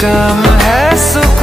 शाम है सुख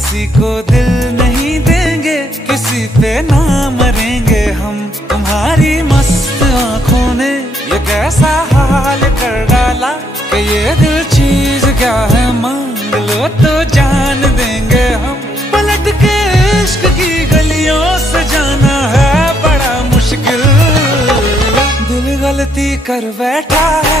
कर बैठा है।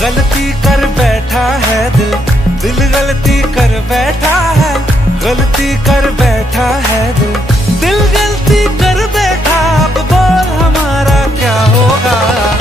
गलती कर बैठा है दिल। दिल गलती कर बैठा है। गलती कर बैठा है दिल। दिल गलती कर बैठा, अब बोल हमारा क्या होगा?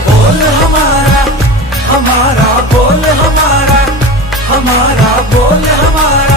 बोल हमारा हमारा, बोल हमारा हमारा, बोल हमारा।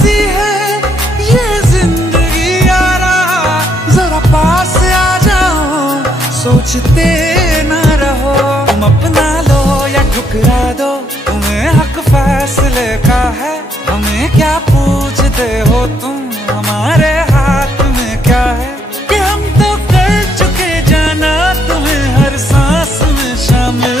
करते हो तुम? हमारे हाथ में क्या है? कि हम तो कर चुके जाना, तुम्हें हर सांस में शामिल।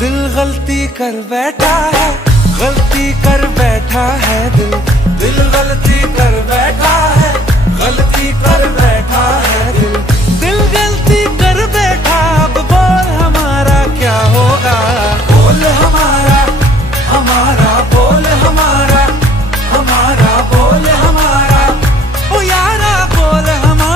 दिल गलती कर बैठा है, गलती कर बैठा है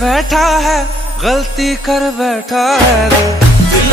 बैठा है गलती कर बैठा है दिल,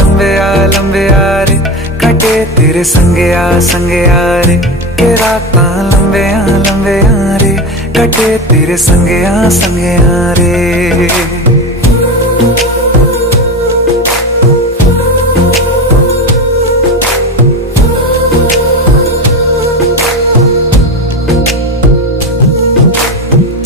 लंबे आ लंबे आ रे कटे तेरे संगे आ संगे आ रे के रात लंबे आ लंबे आ रे कटे तेरे संगे आ संगे आ रे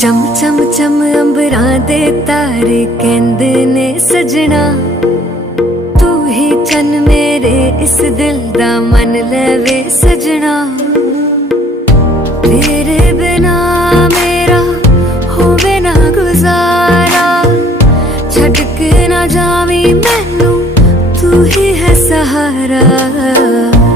ਚਮ ਚਮ ਚਮ ਅੰਬਰਾਂ ਦੇ ਤਾਰੇ ਕਹਿੰਦੇ ਨੇ ਸਜਣਾ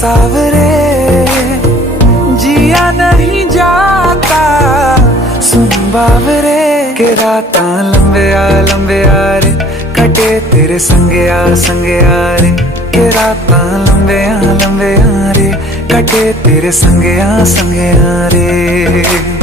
सावरे, जिया नहीं जाता। सुन बावरे, के रात लंबे आ लंबे आ रे। कटे तेरे संगे आ संगे आ रे। के रात लंबे आ लंबे आ रे। कटे तेरे संगे आ संगे आ रे।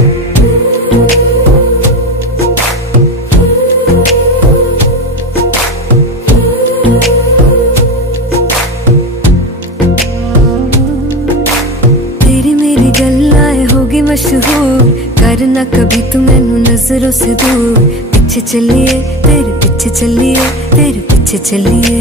करना कभी तू मैनू नज़रों से दूर पीछे चलिए तेरे पीछे चलिए तेरे पीछे चलिए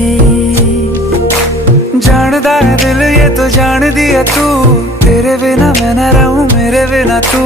जानदा है दिल ये तो जान दिया तू तेरे बिना मैं न रहूँ मेरे बिना तू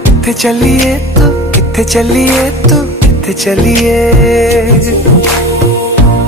किथे चलिए तू किथे चलिए तू किथे चलिए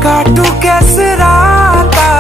काटू कैसे राता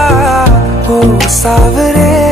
हो सावरे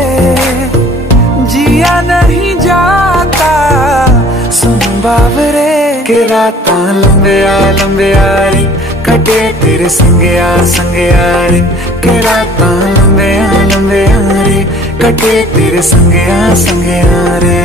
बावरे के रात लंबे आ लंबे आ रे। कटे तेरे संगे आ संगे आ रे। के रात लंबे आ लंबे आ रे। कटे तेरे संगे आ संगे आ रे।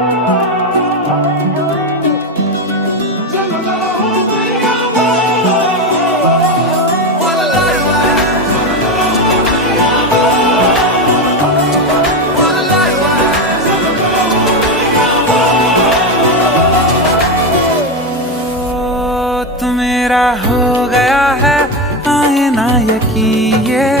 ये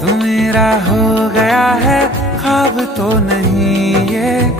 तू मेरा हो गया है, ख्वाब तो नहीं ये।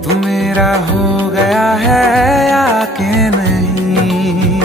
तू मेरा हो गया है या के नहीं।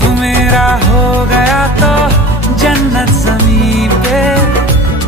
तू मेरा हो गया तो जन्नत ज़मीन पे।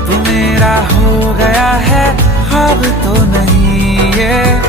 तू मेरा हो गया है, ख्वाब तो नहीं ये।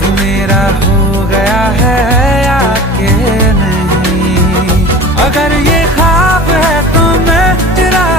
तू मेरा हो गया है या के नहीं। अगर ये खाब है तो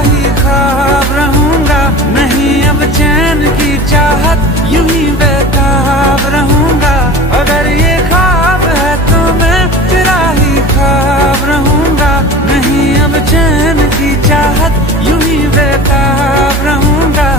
ही खाब रहूँगा। नहीं अब चैन की चाहत, यूँ ही बेताब रहूँगा। अगर ये खाब है तो मैं तेरा ही खाब रहूँगा। नहीं अब चैन की चाहत, यूँ ही बेताब रहूँगा।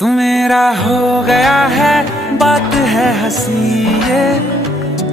तू मेरा हो गया है, बात है हँसी ये।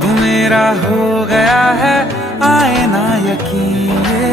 तू मेरा हो गया है आए ना यकीन ये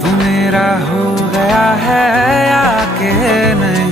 तू मेरा हो गया है या के नहीं।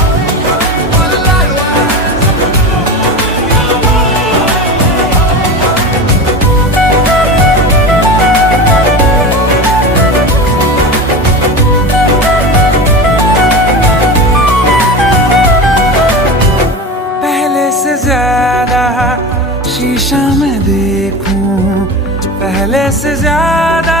से ज़्यादा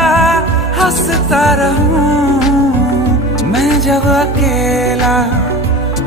हंसता रहूँ। मैं जब अकेला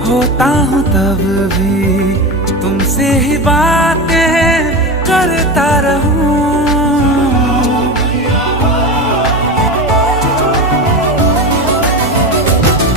होता हूँ, तब भी तुमसे ही बातें करता रहूँ।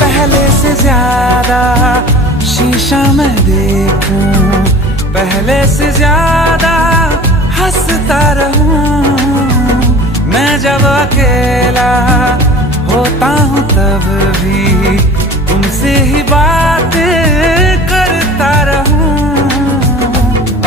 पहले से ज़्यादा शीशा में देखूँ। पहले से ज़्यादा हंसता रहूँ। मैं जब अकेला होता हूँ तब भी तुमसे ही बात करता रहूँ।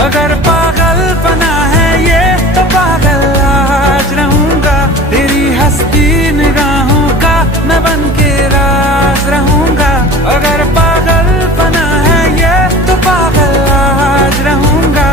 अगर पागल बना है ये तो पागल आज रहूँगा। तेरी हस्ती निगाहों का मैं बन के राज रहूँगा। अगर पागल बना है ये तो पागल आज रहूँगा।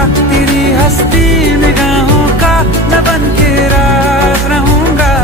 हस्ती निगाहों का मैं बन के राज रहूँगा।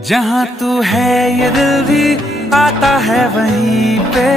जहाँ तू है, ये दिल भी आता है वहीं पे।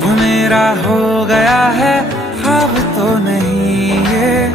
तू मेरा हो गया है, ख्वाब तो नहीं ये।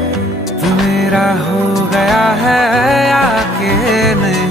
तू मेरा हो गया है, आके नहीं।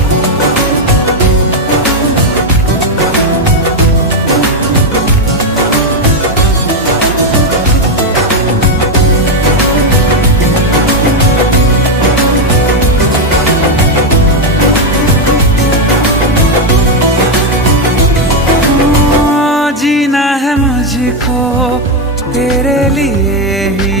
तेरे लिए ही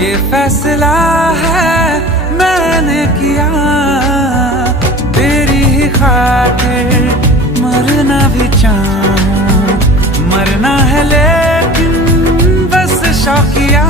ये फैसला है मैंने किया। तेरी ही खातिर मरना भी चाहूँ। मरना है लेकिन बस शौकिया।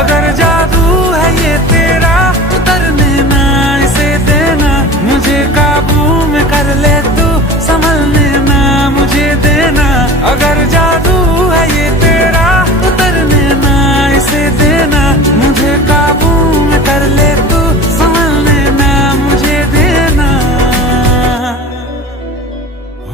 अगर जादू है ये तेरा, उतरने ना इसे देना। मुझे काबू में कर ले तू, संभलने ना मुझे देना। अगर है ये तेरा उतरने ना, इसे देना, मुझे काबू में कर ले तू, संभलने ना, मुझे देना।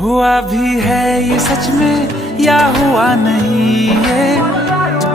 हुआ भी है ये सच में, या हुआ नहीं ये?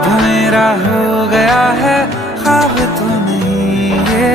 तू मेरा हो गया है खाब तो नहीं ये?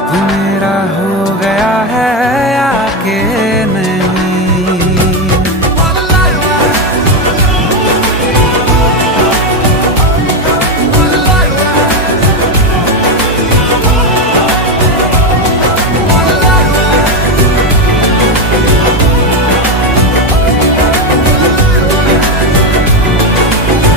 तू मेरा हो गया है, आके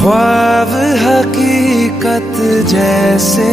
ख्वाब हकीकत जैसे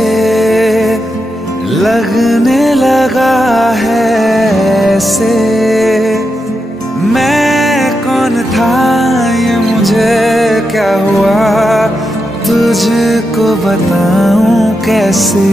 लगने लगा है ऐसे। मैं कौन था, ये मुझे क्या हुआ? तुझको बताऊँ कैसे?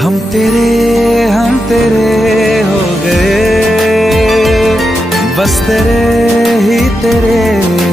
हम तेरे हम तेरे हो गए। बस तेरे ही तेरे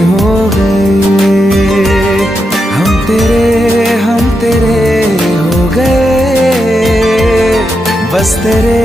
बस तेरे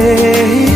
ही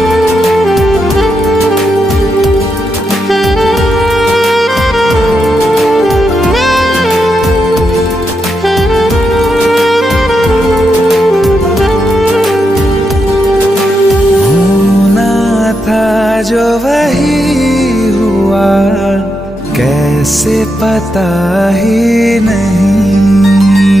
पता ही नहीं।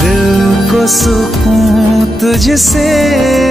दिल को सुकून तुझसे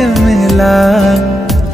मिला।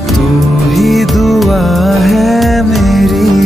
तू ही दुआ है मेरी।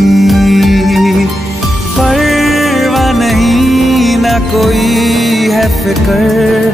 परवा नहीं ना कोई है फिकर।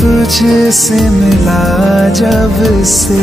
तुझसे मिला जब से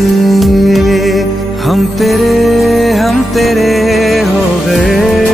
हम तेरे हम तेरे हो गए।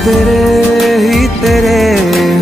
तेरे ही तेरे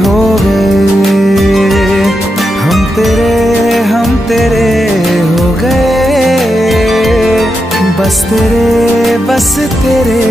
हो गए। हम तेरे हम तेरे हो गए। बस तेरे बस तेरे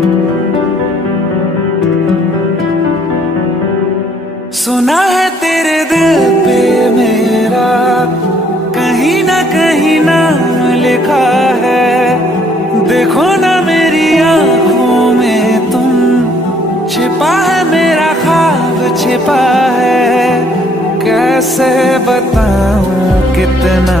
इतना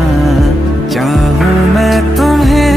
चाहू मैं तुम्हें।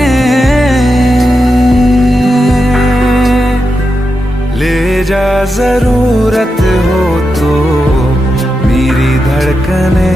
ले जा ज़रूरत हो तो मेरी धड़कने।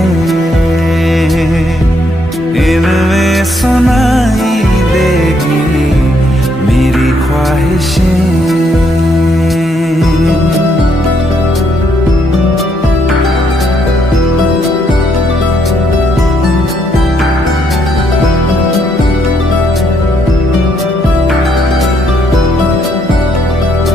इनमें सुना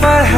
My husband.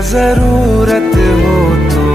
ज़रूरत हो तो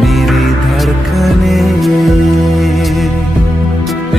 मेरी धड़कने।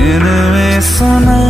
इनमें सुना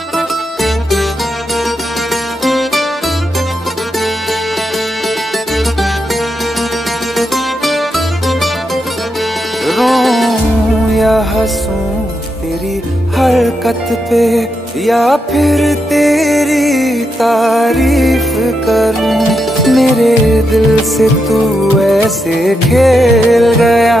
से तू ऐसे खेल गया।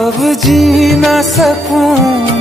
अब जी ना सकूँ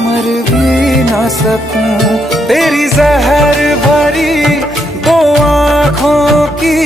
मर भी ना सकूँ। तेरी जहर भरी दो आँखों की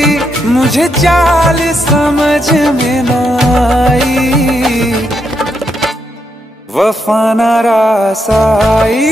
मुझे चाल समझ में ना आई। वफाना रासाई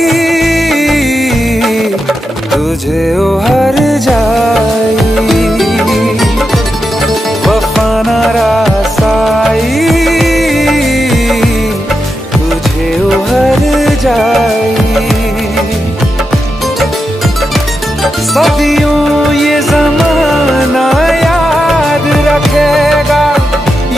तुझे ओ हर जा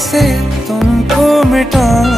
कैसे तुमको मिटाऊं।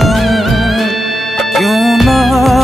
क्यों ना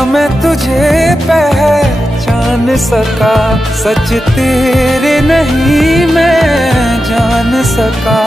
मैं तुझे पहचान सका? सच तेरे नहीं मैं जान सका।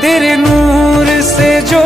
तेरे नूर से जो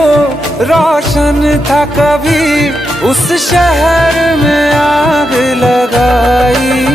रोशन था कभी, उस शहर में आग लगाई।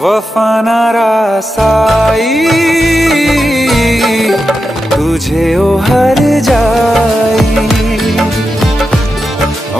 वफा नारासाई तुझे ओ हर जाई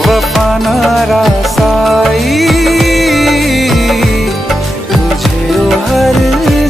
वफा नारासाई तुझे ओ हर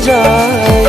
जाई।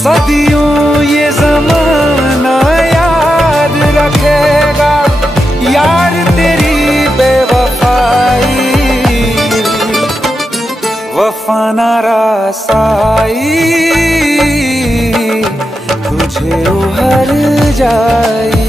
सदियों वफा नारासाई तुझे हर जाई।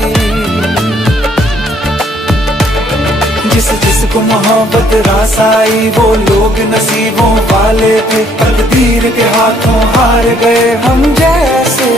जिस जिसको मोहब्बत रास आई वो लोग नसीबों वाले थे। तकदीर के हाथों हार गए हम जैसे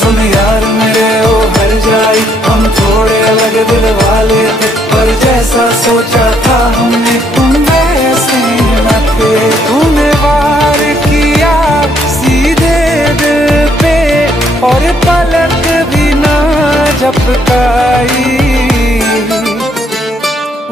सुन यार मेरे, ओ हर जाई। हम थोड़े अलग दिल वाले थे, पर जैसा सोचा था हमने तुम वैसे न थे तूने वार किया सीधे दिल पे, और पलक भी ना झपकाई।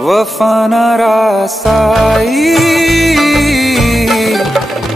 वफा नारासाई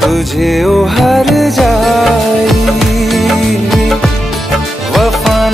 तुझे ओ हर जाई।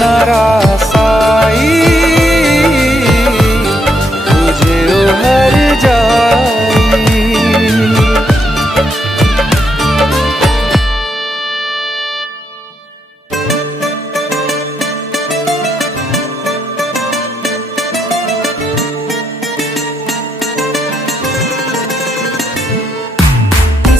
नारासाई तुझे हर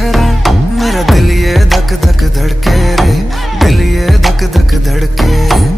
चेहरा मेरा दिल ये धक धक धड़के रे, दिल ये धक धक धड़के।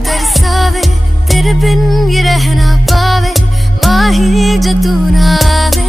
तरसावे तेरे बिन ये रहना पावे, माही जो तू ना आवे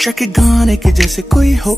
बादशाह के गाने के जैसे कोई हो।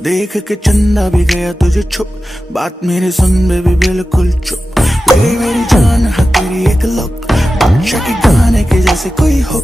देख के चंदा भी गया तुझे छुप। बात मेरे सुन में भी बिल्कुल चुप। लगी मेरी जान है, तेरी एक लुक। बादशाह के गाने के जैसे कोई हो।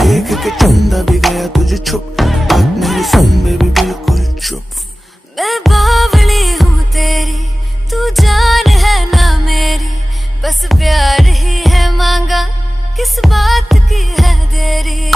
देख के चंदा भी गया तुझे छुप। बात मेरे सुन में भी बिल्कुल चुप। मैं बावली हूँ तेरी, तू जान है ना मेरी। बस प्यार ही है मांगा, किस बात की है देरी?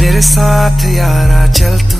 मेरे साथ यारा चल तू,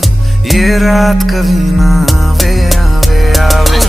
ये रात कभी ना आवे आवे आवे।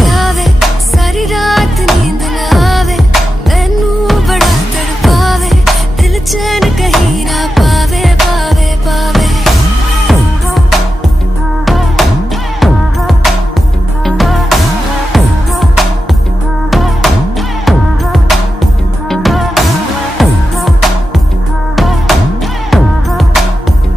जावे, सारी रात नींद ना आवे, मैनू बड़ा तड़पावे, दिल चैन कहीं ना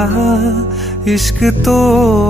कहा इश्क तो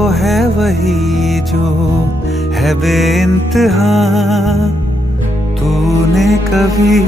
है वही जो है बेइंतहा। तूने कभी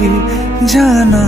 जाना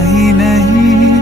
ही नहीं,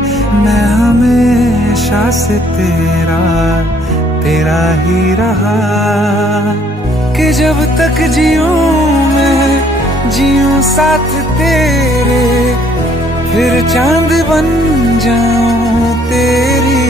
मैं हमेशा से तेरा तेरा ही रहा। कि जब तक जीऊं मैं, जीऊं साथ तेरे, फिर चाँद बन जाऊँ तेरी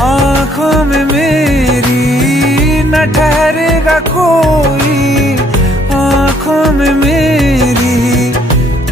आँखों में मेरी न ठहरेगा कोई। आँखों में मेरी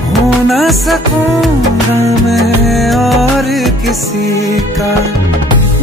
हो न सकूँगा मैं और किसी का।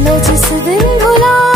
मैं जिस दिन भुला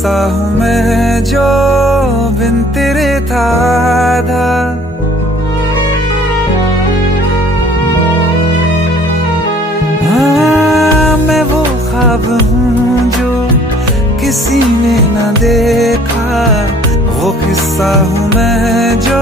किस्सा हूँ मैं जो बिन तेरे था आधा। हाँ वो ख्वाब हूँ किसी ने न देखा। वो किस्सा हूँ मैं जो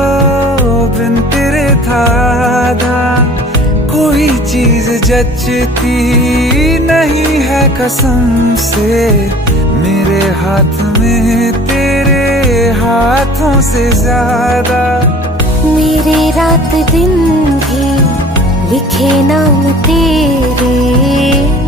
बिन तेरे था आधा। कोई चीज़ जचती नहीं है कसम से। हाथ में तेरे हाथों से ज़्यादा। मेरे रात दिन भी लिखे नाम तेरे।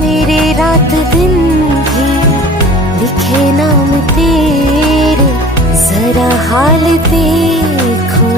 मेरे रात दिन भी लिखे नाम तेरे। जरा हाल देखो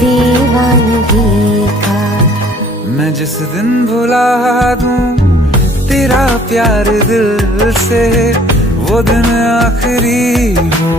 दीवानगी का। मैं जिस दिन भुला दूँ तेरा प्यार दिल से वो दिन आखिरी हो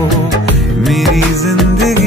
मेरी ज़िंदगी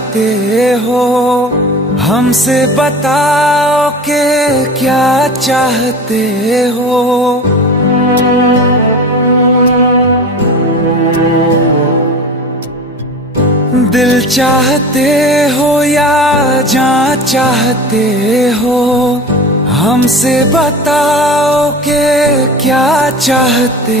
चाहते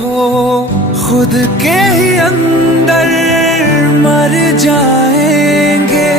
हो खुद के ही अंदर मर जाएँगे।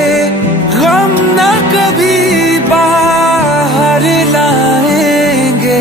गम न कभी बाहर लाएँगे।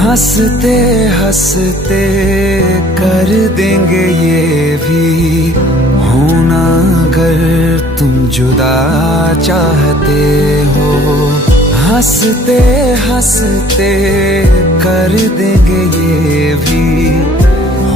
हँसते हँसते कर देंगे ये भी। होना अगर तुम जुदा चाहते हो हँसते हँसते कर देंगे ये भी।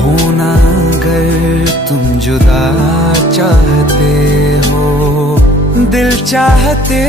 होना अगर तुम जुदा चाहते हो, दिल चाहते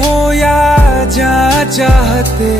हो या जा चाहते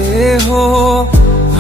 हो,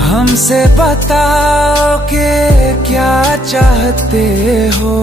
हमसे बताओ के क्या चाहते हो।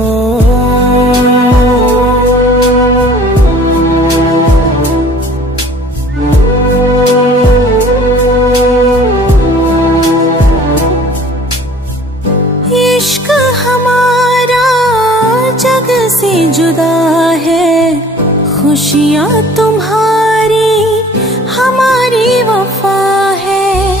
खुशियाँ तुम्हारी, हमारी वफा है।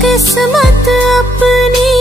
किस्मत अपनी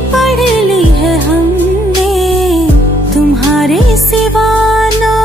पढ़ ली है हमने। तुम्हारे सिवाना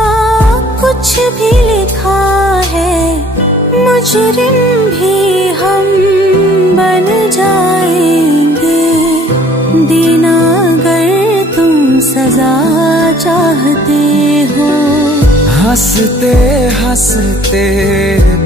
कुछ भी लिखा है। मुजरिम भी हम बन जाएँगे। देना अगर तुम सजा चाहते हँसते हँसते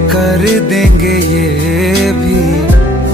कर देंगे ये भी।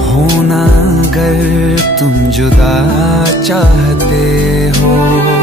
होना अगर तुम जुदा चाहते हो।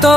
तो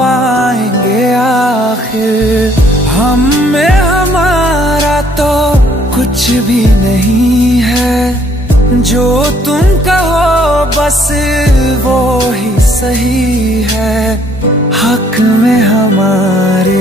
आएँगे आखिर। हम में हमारा तो कुछ भी नहीं है। जो तुम कहो बस वो ही सही है। हक में हमारे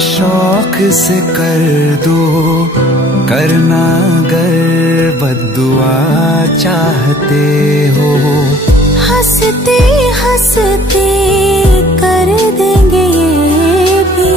शौक से कर दो। करना अगर बदुआ चाहते हो। हँसते हँसते कर देंगे ये भी।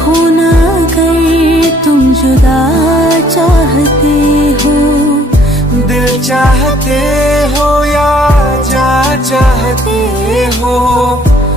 होना अगर तुम जुदा चाहते हो। दिल चाहते हो या जा चाहते हो?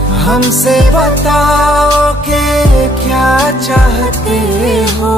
हमसे बताओ के क्या चाहते हो?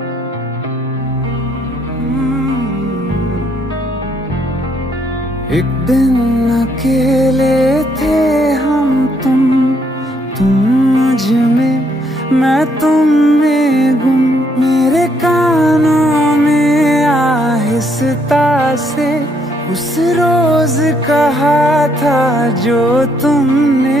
उस रोज कहा था जो तुमने,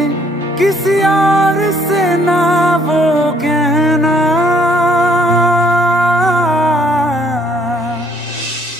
किसी और से ना वो कहना।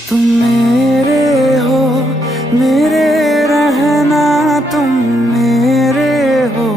तुम मेरे हो, मेरे रहना, तुम मेरे हो,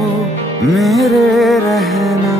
मेरे रहना।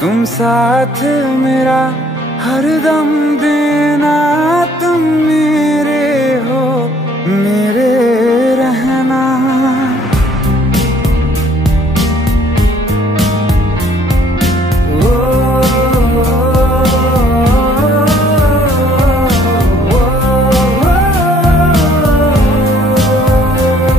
तुम साथ मेरा हर दम देना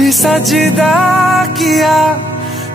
भी सजदा किया,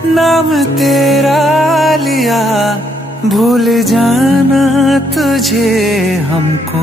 नाम तेरा लिया। भूल जाना तुझे हमको,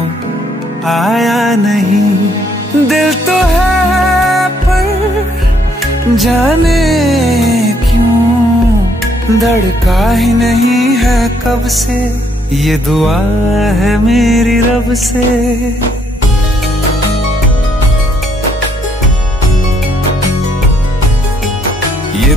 आया नहीं। दिल तो है पर जाने क्यों? धड़का ही नहीं है कब से? ये दुआ है मेरी रब से।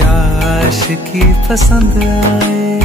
मेरी की पसंद आए।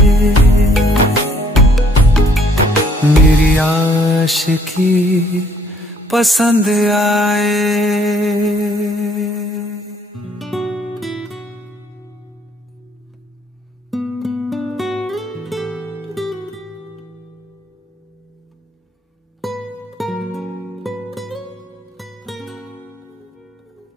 मेरी आशिकी पसंद आए।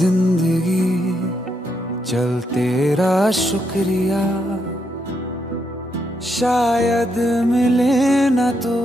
ज़िंदगी चल तेरा शुक्रिया। शायद मिले न तो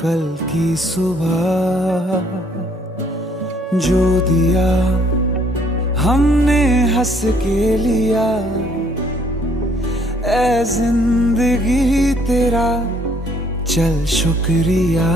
कल की सुबह। जो दिया हमने हंस के लिया। ए ज़िंदगी तेरा चल शुक्रिया।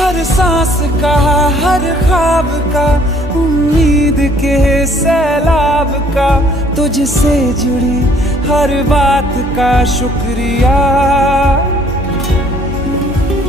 हर सांस का, हर ख्वाब का, उम्मीद के सैलाब का, तुझसे जुड़ी हर बात का शुक्रिया।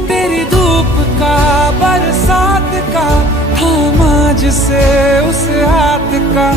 तेरी धूप का, बरसात का थामा जिसे उस हाथ का,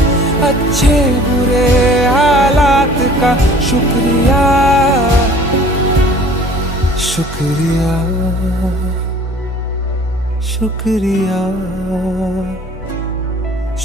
अच्छे बुरे हालात का शुक्रिया। शुक्रिया। शुक्रिया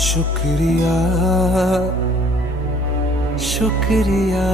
शुक्रिया शुक्रिया।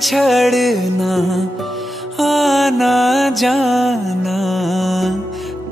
बिछड़ना आना जाना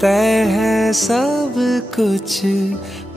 तय है सब कुछ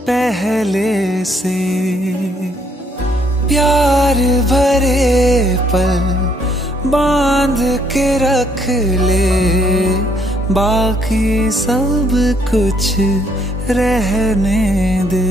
पहले से। प्यार भरे पल बाँध के रख ले, बाकी सब कुछ रहने दे।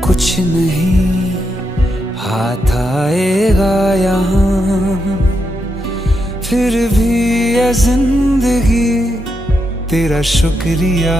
कुछ नहीं हाथ आएगा यहाँ। फिर भी ये ज़िंदगी, तेरा शुक्रिया।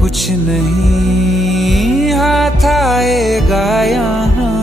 कुछ नहीं, हाथ आएगा यहाँ।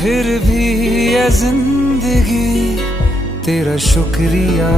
फिर भी ये ज़िंदगी, तेरा शुक्रिया।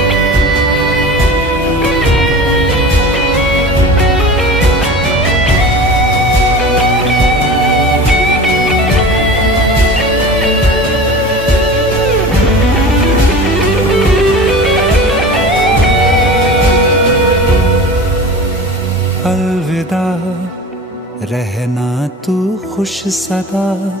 तू खुश सदा।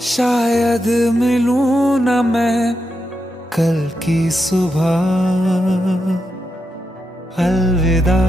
शायद मिलूं न मैं कल की सुबह। अलविदा,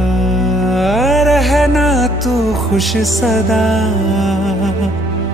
रहना तू खुश सदा।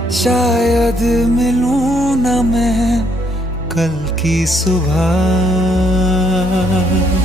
शायद मिलूं न मैं कल की सुबह।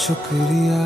शुक्रिया।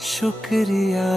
शुक्रिया।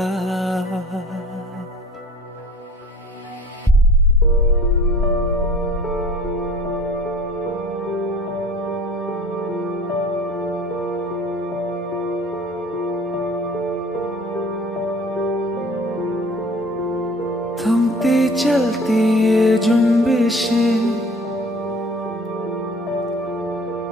थमती चलती ये जुम्बिशें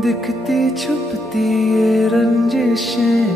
दिखती छुपती ये रंजिशें।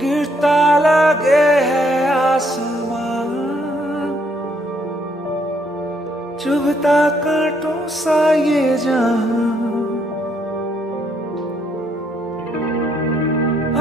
गिरता लगे है आसमान चुभता कांटों सा ये जहाँ।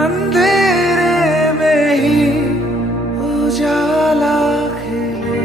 अंधेरे में ही उजाला खिले।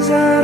जा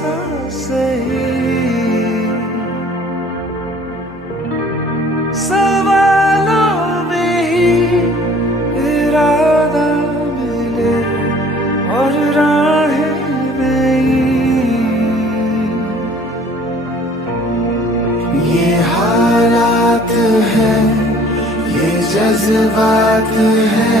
जज्बात है,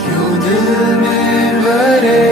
क्यों दिल में भरे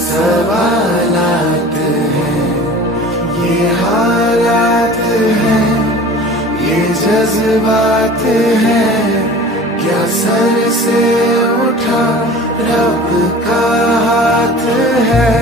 सवालत है? ये हालात है, ये जज्बात है, क्या सर से उठा रब का हाथ है?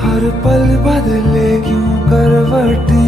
हर पल बदले करवटे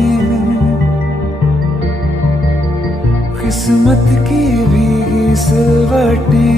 किस्मत की भी सिलवटे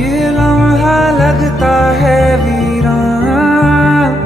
ये लम्हा लगता है वीरान।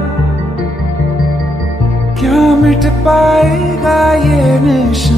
क्या मिट पाएगा ये निश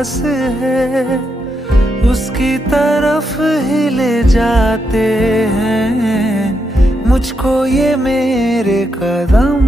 बस है, उसकी तरफ़ ही ले जाते हैं। मुझको ये मेरे कदम।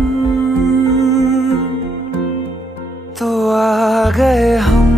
तो आ गए हम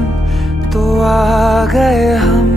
तो आ गए हम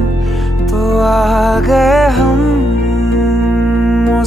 तो आ गए हम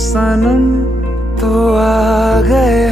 सनम तो आ गए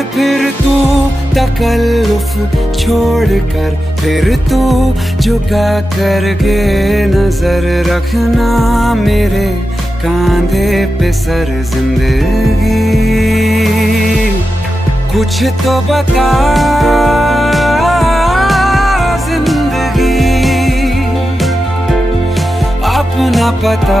पता।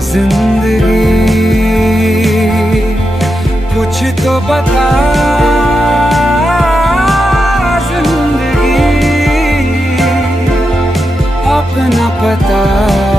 ज़िंदगी कुछ तो बता। ज़िंदगी अपना पता।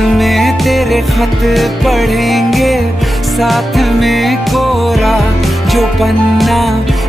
में तेरे खत पढ़ेंगे, साथ में कोरा जो पन्ना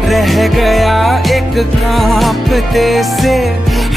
रह गया एक कांपते से।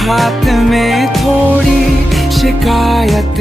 हाथ में थोड़ी शिकायत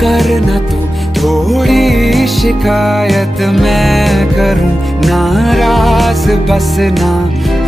करना तू थोड़ी शिकायत मैं करूँ। नाराज़ बस ना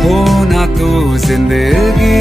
होना तू ज़िंदगी।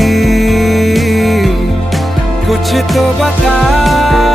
कुछ तो बता।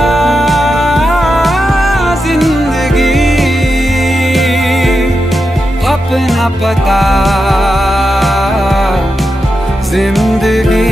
अपना पता। ज़िंदगी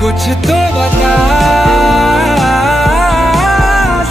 कुछ तो बता।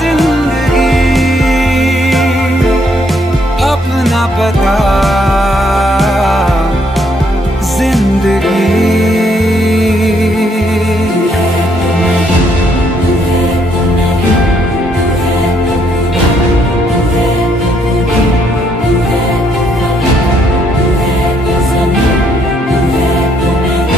ज़िंदगी अपना पता।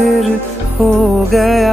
हाजिर हो गया।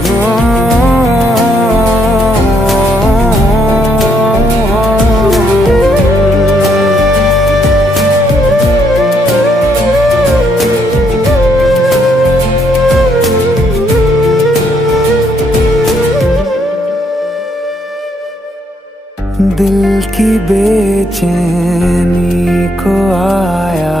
को आया,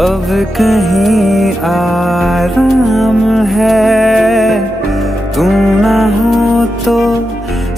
अब कहीं आराम है। तू ना हो तो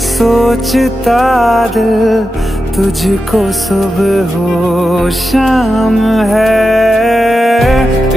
सोचता दिल, तुझको सुबह हो शाम है।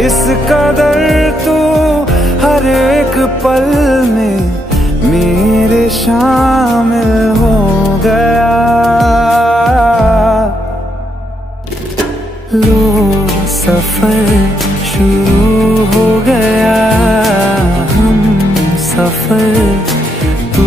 इस कदर तू हर एक पल में मेरे शामिल हो गया। लो सफ़र शुरू हो गया। हम सफ़र तू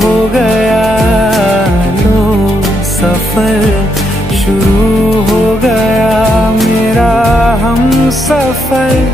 हो गया। लो सफ़र शुरू हो गया। मेरा हम सफ़र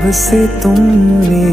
जब से तुमने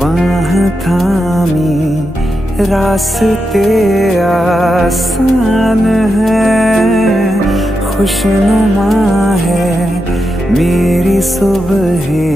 बाह थामी, रास्ते आसान है। खुशनुमा है मेरी सुबह है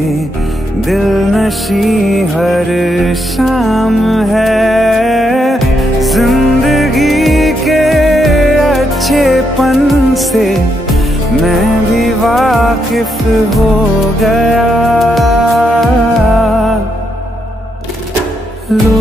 दिल नशी हर शाम है। ज़िंदगी के अच्छेपन से मैं वाकिफ हो गया। लो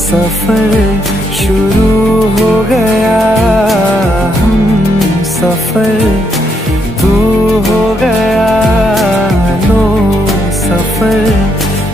सफ़र शुरू हो गया। हम सफ़र तू हो गया। लो सफ़र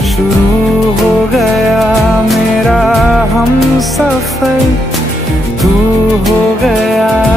शुरू हो गया। मेरा हम सफ़र तू हो गया।